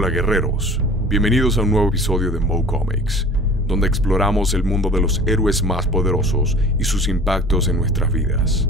Hola guerreros, bienvenidos a un nuevo episodio de Mo Comics, donde exploramos el mundo de los héroes más poderosos y sus impactos en nuestras vidas.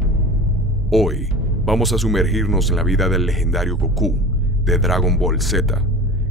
Hoy vamos a sumergirnos en la vida del legendario Goku de Dragon Ball Z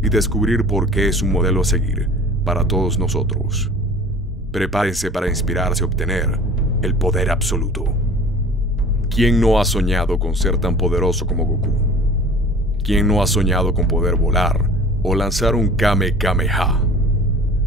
y descubrir por qué es un modelo a seguir para todos nosotros. Prepárense para inspirarse a obtener el poder absoluto. ¿Quién no ha soñado con ser tan poderoso como Goku? ¿Quién no ha soñado con poder volar o lanzar un Kame Kameha?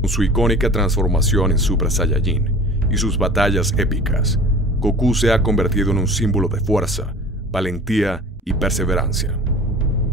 Con su icónica transformación en Super Saiyajin y sus batallas épicas, Goku se ha convertido en un símbolo de fuerza, valentía y perseverancia.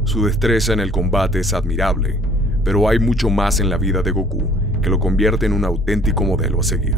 Su destreza en el combate es admirable, pero hay mucho más en la vida de Goku que lo convierte en un auténtico modelo a seguir.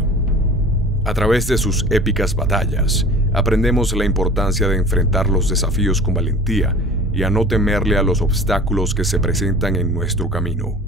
A través de sus épicas batallas, aprendemos la importancia de enfrentar los desafíos con valentía y a no temerle a los obstáculos que se presentan en nuestro camino.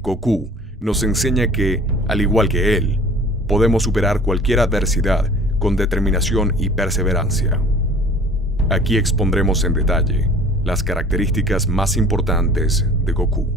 Goku nos enseña que, al igual que él, podemos superar cualquier adversidad con determinación y perseverancia. Aquí expondremos en detalle las características más importantes de Goku.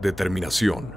Determinación.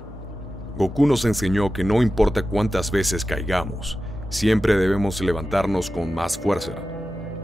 Goku nos enseñó que no importa cuántas veces caigamos, siempre debemos levantarnos con más fuerza.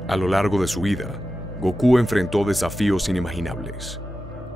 A lo largo de su vida, Goku enfrentó desafíos inimaginables,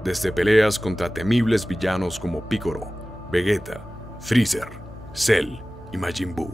desde peleas contra temibles villanos como Piccolo, Vegeta, Freezer, Cell y Majin Buu,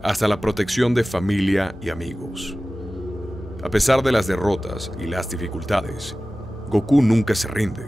hasta la protección de familia y amigos. A pesar de las derrotas y las dificultades, Goku nunca se rinde.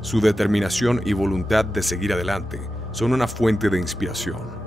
Su determinación y voluntad de seguir adelante son una fuente de inspiración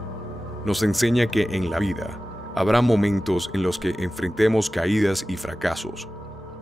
nos enseña que en la vida habrá momentos en los que enfrentemos caídas y fracasos,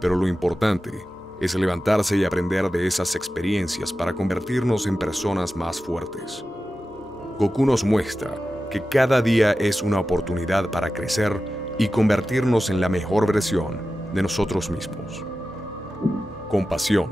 pero lo importante es levantarse y aprender de esas experiencias para convertirnos en personas más fuertes. Goku nos muestra que cada día es una oportunidad para crecer y convertirnos en la mejor versión de nosotros mismos. Compasión.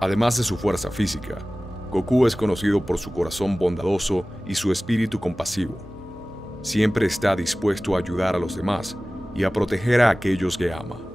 Además de su fuerza física, Goku es conocido por su corazón bondadoso y su espíritu compasivo Siempre está dispuesto a ayudar a los demás y a proteger a aquellos que ama.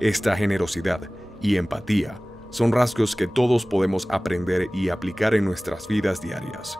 Esta generosidad y empatía son rasgos que todos podemos aprender y aplicar en nuestras vidas diarias.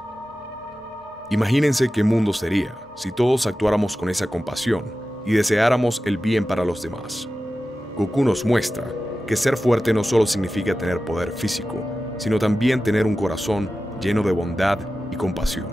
Imagínense qué mundo sería si todos actuáramos con esa compasión y deseáramos el bien para los demás. Goku nos muestra que ser fuerte no solo significa tener poder físico, sino también tener un corazón lleno de bondad y compasión.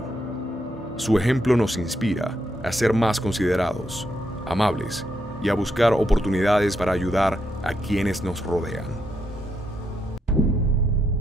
Su ejemplo nos inspira a ser más considerados, amables y a buscar oportunidades para ayudar a quienes nos rodean.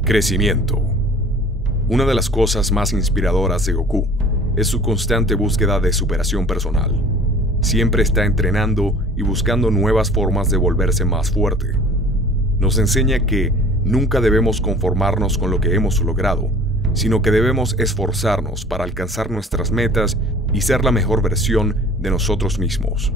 Crecimiento. Una de las cosas más inspiradoras de Goku es su constante búsqueda de superación personal. Siempre está entrenando y buscando nuevas formas de volverse más fuerte. Nos enseña que nunca debemos conformarnos con lo que hemos logrado sino que debemos esforzarnos para alcanzar nuestras metas y ser la mejor versión de nosotros mismos.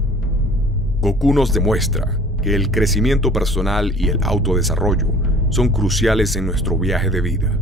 Goku nos demuestra que el crecimiento personal y el autodesarrollo son cruciales en nuestro viaje de vida.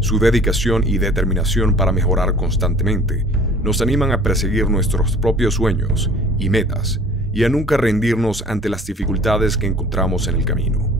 Su dedicación y determinación para mejorar constantemente nos animan a perseguir nuestros propios sueños y metas y a nunca rendirnos ante las dificultades que encontramos en el camino.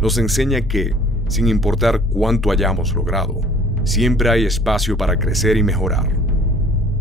Nos enseña que, sin importar cuánto hayamos logrado, Siempre hay espacio para crecer y mejorar.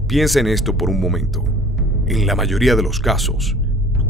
Piensa en esto por un momento. En la mayoría de los casos,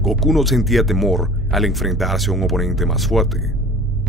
Goku no sentía temor al enfrentarse a un oponente más fuerte.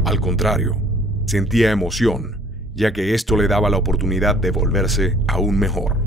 Al contrario, sentía emoción, ya que esto le daba la oportunidad de volverse aún mejor.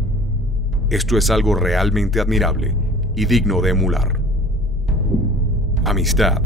Esto es algo realmente admirable y digno de emular. Amistad.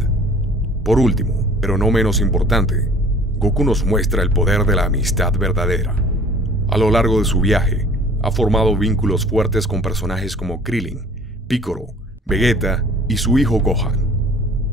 Por último, pero no menos importante, Goku nos muestra el poder de la amistad verdadera. A lo largo de su viaje, ha formado vínculos fuertes con personajes como Krillin, Piccolo, Vegeta y su hijo Gohan.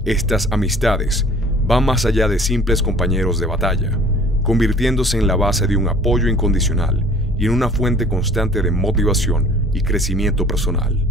Estas amistades van más allá de simples compañeros de batalla, convirtiéndose en la base de un apoyo incondicional y en una fuente constante de motivación y crecimiento personal.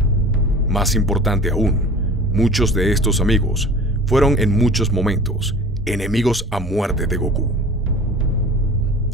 Más importante aún, muchos de estos amigos fueron en muchos momentos enemigos a muerte de Goku.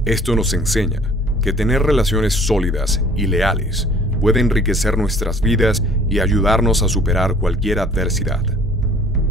Esto nos enseña que tener relaciones sólidas y leales puede enriquecer nuestras vidas y ayudarnos a superar cualquier adversidad.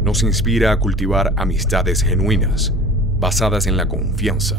Nos inspira a cultivar amistades genuinas, basadas en la confianza,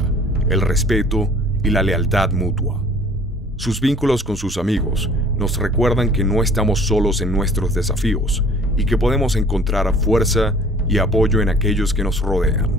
el respeto y la lealtad mutua. Sus vínculos con sus amigos nos recuerdan que no estamos solos en nuestros desafíos y que podemos encontrar fuerza y apoyo en aquellos que nos rodean.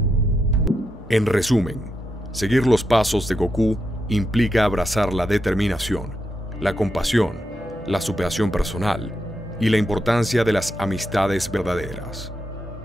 En resumen, seguir los pasos de Goku implica abrazar la determinación, la compasión, la superación personal y la importancia de las amistades verdaderas.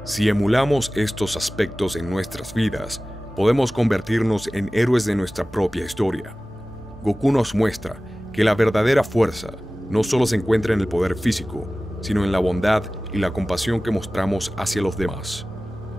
Si emulamos estos aspectos en nuestras vidas, podemos convertirnos en héroes de nuestra propia historia. Goku nos muestra que la verdadera fuerza no solo se encuentra en el poder físico, sino en la bondad y la compasión que mostramos hacia los demás.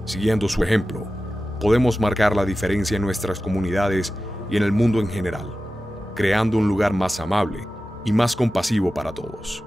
Siguiendo su ejemplo, podemos marcar la diferencia en nuestras comunidades y en el mundo en general, creando un lugar más amable y más compasivo para todos.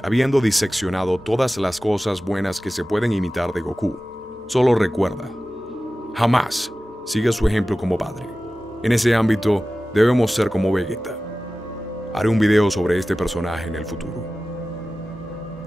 Habiendo diseccionado todas las cosas buenas que se pueden imitar de Goku, solo recuerda, jamás siga su ejemplo como padre. En ese ámbito debemos ser como Vegeta. Haré un video sobre este personaje en el futuro.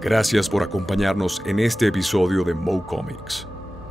Gracias por acompañarnos en este episodio de Mo Comics.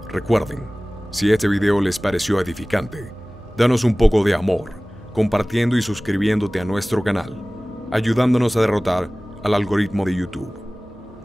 Recuerden, si este video les pareció edificante, danos un poco de amor, compartiendo y suscribiéndote a nuestro canal, ayudándonos a derrotar al algoritmo de YouTube.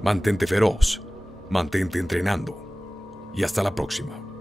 Mantente feroz, mantente entrenando y hasta la próxima.